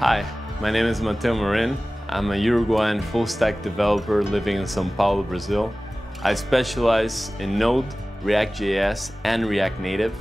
Hi, my name is Mateo Marin. I'm a Uruguayan full-stack developer living in São Paulo, Brazil. I specialize in Node, React.js, and React Native.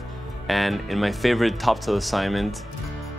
And in my favorite Toptal assignment,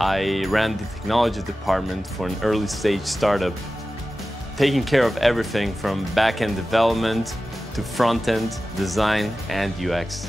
I ran the technology department for an early stage startup, taking care of everything from back-end development to front-end design and UX.